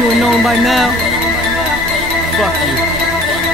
by now. Fuck you.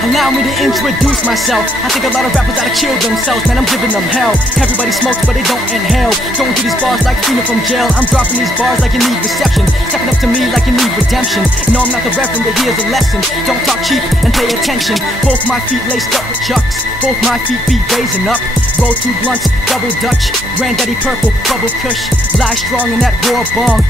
Allow me to introduce myself. I think a lot of rappers gotta kill themselves, man. I'm giving them hell. Everybody smokes, but they don't inhale. Going through these bars like freedom from jail. I'm dropping these bars like you need reception. Stepping up to me like you need redemption. No, I'm not the reverend, but here's a lesson. Don't talk cheap and pay attention. Both my feet laced up with chucks. Both my feet be raising up. Roll two blunts, double Dutch. Granddaddy purple, bubble kush. Lie strong in that war bong.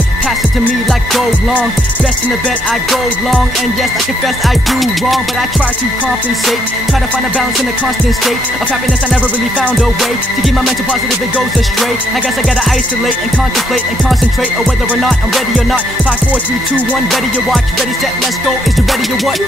Pass it to me like gold long. Best in the bed, I go long. And yes, I confess I do wrong, but I try to compensate. Try to find a balance in a constant state of happiness. I never really found a way to keep my mental positive. It goes astray. I guess I gotta isolate and contemplate and concentrate on whether or not I'm ready or not. Five, four, three, two, one. Ready you watch, ready set, let's go. Is you ready or what?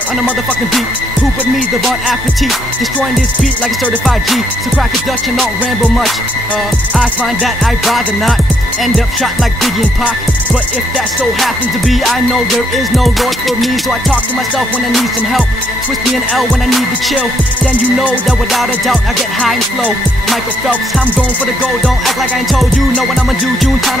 On a motherfucking beat, who but me, the Von Appetit, destroying this beat like a certified G. So crack a Dutch and don't ramble much. Uh, I find that I'd rather not end up shot like Biggie and Pac. But if that so happens to be, I know there is no Lord for me. So I talk to myself when I need some help. Twist me an L when I need to chill. Then you know that without a doubt I get high and slow. Michael Phelps, I'm going for the gold. Don't act like I ain't told you. Know what I'ma do. June time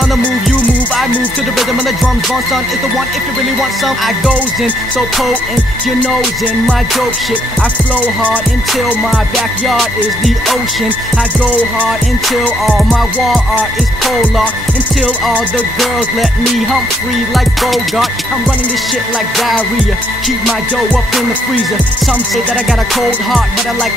on the move. You move, I move to the rhythm of the drums. Vonson is the one if you really want some. I goes in so potent, your nose in my dope shit. I flow hard until my backyard is the ocean. I go hard until all my wall art is polar. Until all the girls let me Humphrey like Bogart. I'm running this shit like diarrhea. Keep my dough up in the freezer. Some say that I got a cold heart, but I like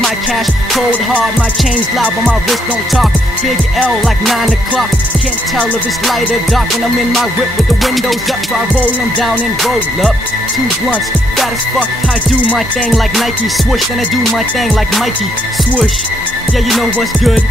my cash cold hard. My chains loud, but my wrist don't talk. Big L like 9 o'clock. Can't tell if it's light or dark when I'm in my whip with the windows up. So I roll them down and roll up. Two blunts, fat as fuck. I do my thing like Nike. Swoosh, then I do my thing like Mikey. Swoosh. Yeah, you know what's good,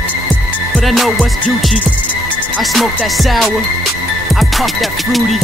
but I know what's Gucci. I smoke that sour, I puff that fruity.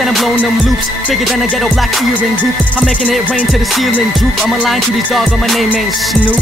Then I'm blowing them loops, bigger than a ghetto black earring hoop. I'm making it rain to the ceiling droop. I'm aligned to these dogs, but my name ain't Snoop.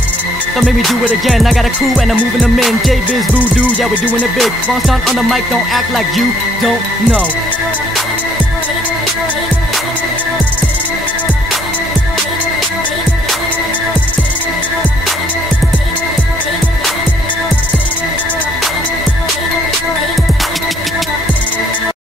Don't make me do it again. I got a crew and I'm moving them in. J Biz Vudu, yeah, we're doing it big. Son on the mic, don't act like you don't know.